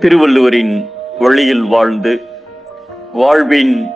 திருவள்ளுவரின் வழியில் வாழ்ந்து வாழ்வின்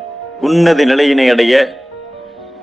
உன்னத நிலையினை அடைய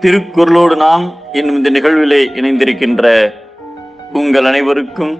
திருக்குறளோடு நாம் என்னும் இந்த நிகழ்விலே இணைந்திருக்கின்ற உங்கள் அனைவருக்கும்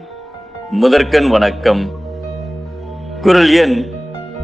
முதற்கண் வணக்கம். குரல் எண்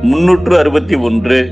முன்னூற்று அறுபத்தி ஒன்று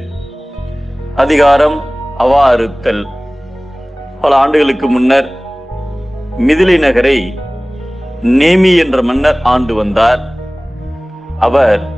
அதிகாரம் அவா அறுத்தல் பல ஆண்டுகளுக்கு முன்னர் மிதிலை நகரை நேமி என்ற மன்னர் ஆண்டு வந்தார். அவர்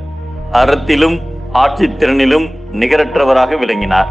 அறத்திலும் ஆட்சி திறனிலும் நிகரற்றவராக விளங்கினார்.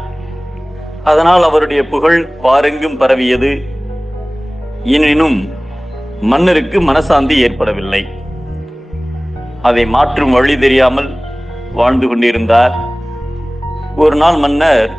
அதனால் அவருடைய புகழ் பாருங்கும் பரவியது. எனினும் மன்னருக்கு மனசாந்தி ஏற்படவில்லை. அதை மாற்றும் வழி தெரியாமல் வாழ்ந்து கொண்டிருந்தார். ஒரு நாள் மன்னர்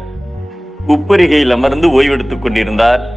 உப்பரிகையில் அமர்ந்து ஓய்வெடுத்துக் கொண்டிருந்தார்.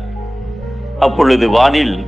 அப்பொழுது வானில்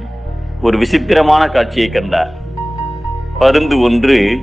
ஒரு விசித்திரமான காட்சியை கண்டார். பருந்து ஒன்று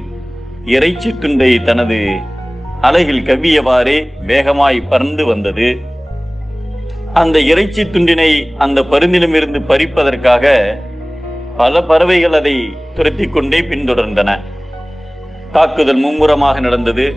இறைச்சி துண்டை தனது அலகில் கவ்வியவாறே வேகமாய் பறந்து வந்தது. அந்த இறைச்சி துண்டினை அந்த பருந்திடமிருந்து பறிப்பதற்காக பல பறவைகள் அதை துரத்தி கொண்டே பின்தொடர்ந்தன. தாக்குதல் மும்முரமாக நடந்தது.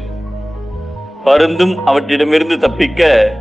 பருந்தும் அவற்றிடமிருந்து தப்பிக்க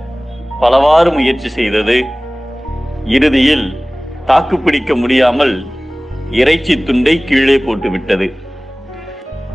பலவாறு முயற்சி செய்தது. இறுதியில் தாக்குப்பிடிக்க முடியாமல் இறைச்சி துண்டை கீழே போட்டுவிட்டது.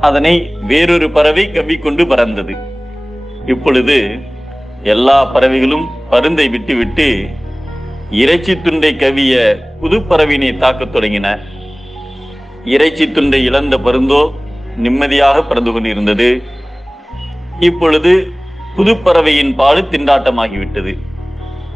அதனை வேறொரு பறவை கவ்விக்கொண்டு பறந்தது. இப்பொழுது எல்லா பறவைகளும் பருந்தை விட்டுவிட்டு இறைச்சி துண்டை கவிய புது பறவையினை தாக்கத் தொடங்கின. இறைச்சி துண்டை இழந்த பருந்தோ நிம்மதியாக பறந்து கொண்டிருந்தது. இப்பொழுது புது பறவையின் பாடு திண்டாட்டமாகிவிட்டது.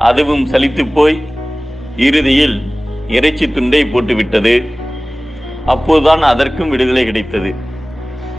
அதுவும் சலித்து போய் இறுதியில் இறைச்சி துண்டை போட்டுவிட்டது. அப்போதுதான் அதற்கும் விடுதலை கிடைத்தது.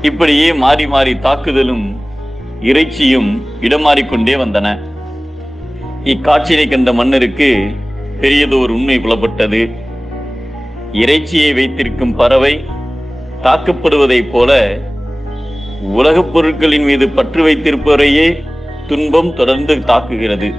இப்படியே மாறி மாறி தாக்குதலும் இறைச்சியும் இடமாறிக்கொண்டே வந்தன. இக்காட்சியை கண்ட மன்னருக்கு பெரியதோர் உண்மை புலப்பட்டது. இறைச்சியை வைத்திருக்கும் பறவை தாக்கப்படுவதைப் போல உலகப் பொருட்களின் மீது பற்று வைத்திருப்பவரையே துன்பம் தொடர்ந்து தாக்குகிறது.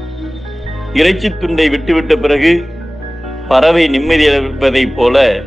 இறைச்சி துண்டை விட்டுவிட்ட பிறகு பறவை நிம்மதியடைப்பதைப் போல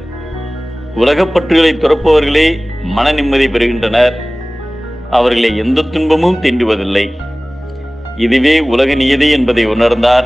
உலகப்பற்றுகளை துறப்பவர்களே மன நிம்மதி பெறுகின்றனர். அவர்களை எந்த துன்பமும் தீண்டுவதில்லை. இதுவே உலக நியதி என்பதை உணர்ந்தார்.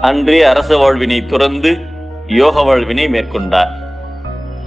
அன்றே அரச வாழ்வினை துறந்து யோக வாழ்வினை மேற்கொண்டார்.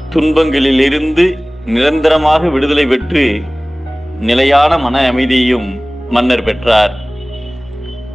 துன்பங்களிலிருந்து நிரந்தரமாக விடுதலை பெற்று நிலையான மன அமைதியையும் மன்னர் பெற்றார்.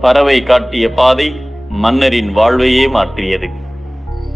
பறவை காட்டிய பாதை மன்னரின் வாழ்வையே மாற்றியது.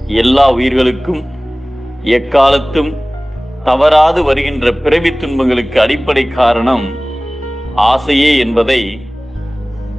எல்லா உயிர்களுக்கும் எக்காலத்தும் தவறாது வருகின்ற பிறவி துன்பங்களுக்கு அடிப்படை காரணம் ஆசையே என்பதை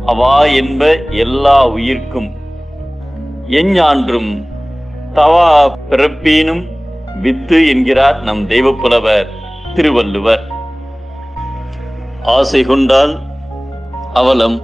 அவா என்ப எல்லா உயிர்க்கும். எஞ்ஞான்றும் தவா பிறப்பீனும் வித்து என்கிறார் நம் தெய்வப்புலவர் திருவள்ளுவர். ஆசை கொண்டால் அவலம்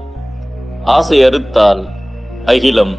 ஆசை அறுத்தால் அகிலம்.